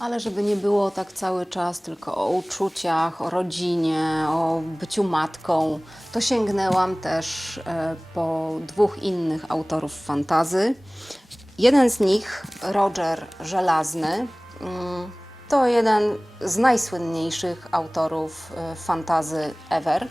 Ale żeby nie było tak cały czas tylko o uczuciach, o rodzinie, o byciu matką, to sięgnęłam też e, po dwóch innych autorów fantazy. Jeden z nich, Roger Żelazny, mm, to jeden z najsłynniejszych autorów e, fantazy ever.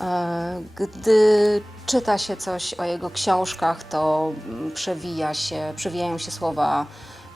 E, Gdy czyta się coś o jego książkach, to mm, przewija się, przewijają się słowa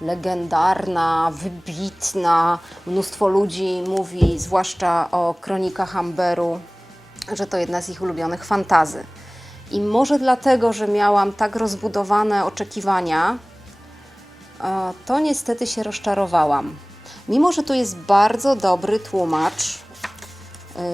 legendarna, wybitna. Mnóstwo ludzi mówi, zwłaszcza o kronikach Amberu, że to jedna z ich ulubionych fantazy. I może dlatego, że miałam tak rozbudowane oczekiwania, e, to niestety się rozczarowałam. Mimo, że tu jest bardzo dobry tłumacz,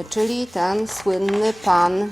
y, czyli ten słynny pan y,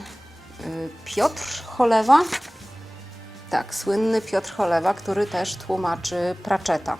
Piotr Cholewa. Tak, słynny Piotr Cholewa, który też tłumaczy Pratchetta.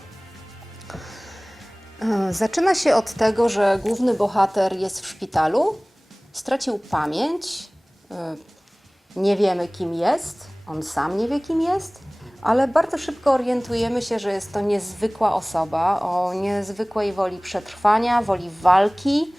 Y, Zaczyna się od tego, że główny bohater jest w szpitalu, stracił pamięć, y, nie wiemy kim jest, on sam nie wie kim jest, ale bardzo szybko orientujemy się, że jest to niezwykła osoba o niezwykłej woli przetrwania, woli walki.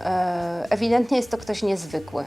E, Ewidentnie jest to ktoś niezwykły.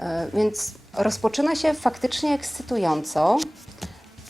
E, Więc rozpoczyna się faktycznie ekscytująco.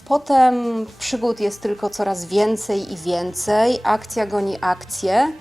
Potem przygód jest tylko coraz więcej i więcej, akcja goni akcję,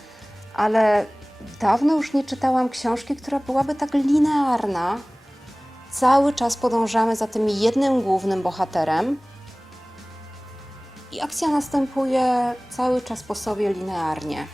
ale dawno już nie czytałam książki, która byłaby tak linearna. Cały czas podążamy za tym jednym głównym bohaterem i akcja następuje cały czas po sobie linearnie.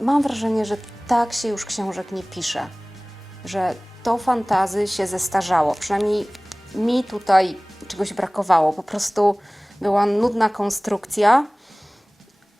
Mam wrażenie, że tak się już książek nie pisze, że to fantazy się zestarzało. Przynajmniej mi tutaj czegoś brakowało. Po prostu była nudna konstrukcja,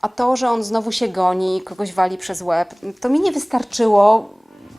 a to, że on znowu się goni, kogoś wali przez łeb, to mi nie wystarczyło,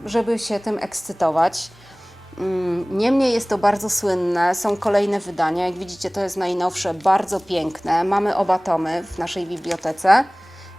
żeby się tym ekscytować. Mm, Niemniej jest to bardzo słynne, są kolejne wydania. Jak widzicie, to jest najnowsze, bardzo piękne. Mamy oba tomy w naszej bibliotece.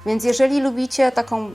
Więc jeżeli lubicie taką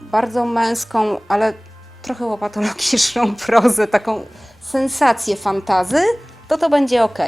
bardzo męską, ale trochę łopatologiczną prozę, taką sensację fantazy, to to będzie ok.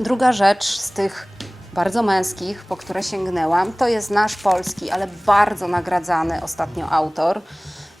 Druga rzecz z tych bardzo męskich, po które sięgnęłam, to jest nasz polski, ale bardzo nagradzany ostatnio autor.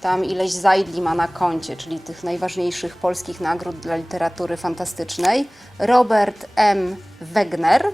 Tam ileś zajdli ma na koncie, czyli tych najważniejszych polskich nagród dla literatury fantastycznej. Robert M. Wegner.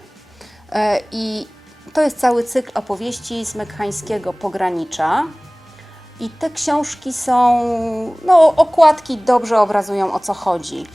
E, I to jest cały cykl opowieści z mekhańskiego pogranicza. I te książki są, no okładki dobrze obrazują o co chodzi.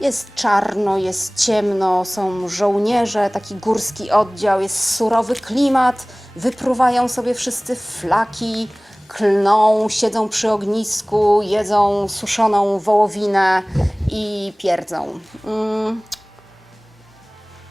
Jest czarno, jest ciemno, są żołnierze, taki górski oddział, jest surowy klimat, wypruwają sobie wszyscy flaki, klną, siedzą przy ognisku, jedzą suszoną wołowinę i pierdzą. Mm.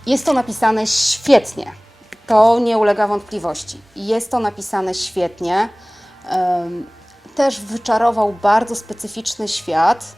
Jest to napisane świetnie. To nie ulega wątpliwości. Jest to napisane świetnie. Też wyczarował bardzo specyficzny świat,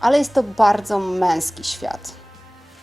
ale jest to bardzo męski świat.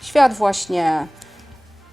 Świat właśnie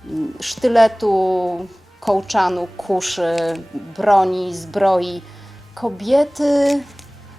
mm, sztyletu, kołczanu, kuszy, broni, zbroi. Kobiety.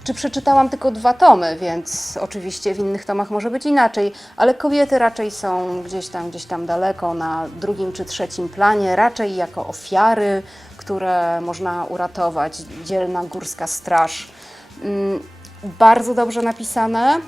Czy przeczytałam tylko dwa tomy, więc oczywiście w innych tomach może być inaczej, ale kobiety raczej są gdzieś tam, gdzieś tam daleko, na drugim czy trzecim planie, raczej jako ofiary, które można uratować. Dzielna górska straż. Mm, Bardzo dobrze napisane.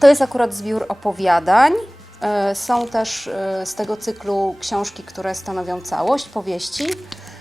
To jest akurat zbiór opowiadań. E, Są też e, z tego cyklu książki, które stanowią całość, powieści.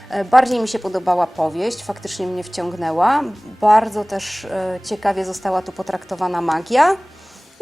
E, Bardziej mi się podobała powieść, faktycznie mnie wciągnęła. Bardzo też e, ciekawie została tu potraktowana magia.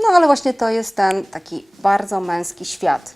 No ale właśnie to jest ten taki bardzo męski świat.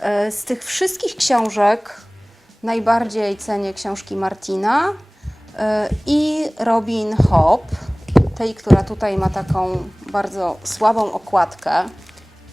E, Z tych wszystkich książek najbardziej cenię książki Martina i Robin Hobb, tej, która tutaj ma taką bardzo słabą okładkę.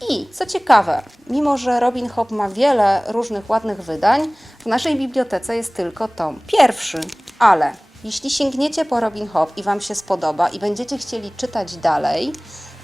I co ciekawe, mimo że Robin Hobb ma wiele różnych ładnych wydań, w naszej bibliotece jest tylko tom pierwszy. Ale jeśli sięgniecie po Robin Hobb i Wam się spodoba i będziecie chcieli czytać dalej,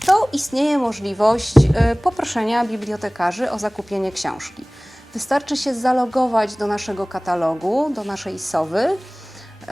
to istnieje możliwość y, poproszenia bibliotekarzy o zakupienie książki. Wystarczy się zalogować do naszego katalogu, do naszej sowy y,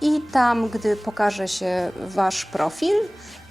i tam, gdy pokaże się Wasz profil,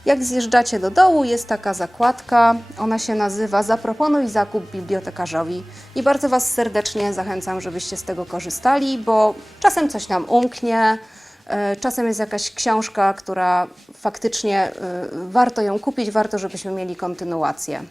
Jak zjeżdżacie do dołu, jest taka zakładka, ona się nazywa Zaproponuj zakup bibliotekarzowi i bardzo Was serdecznie zachęcam, żebyście z tego korzystali, bo czasem coś nam umknie, e, czasem jest jakaś książka, która faktycznie e, warto ją kupić, warto, żebyśmy mieli kontynuację.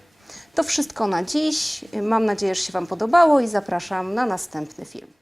To wszystko na dziś. Mam nadzieję, że się Wam podobało i zapraszam na następny film.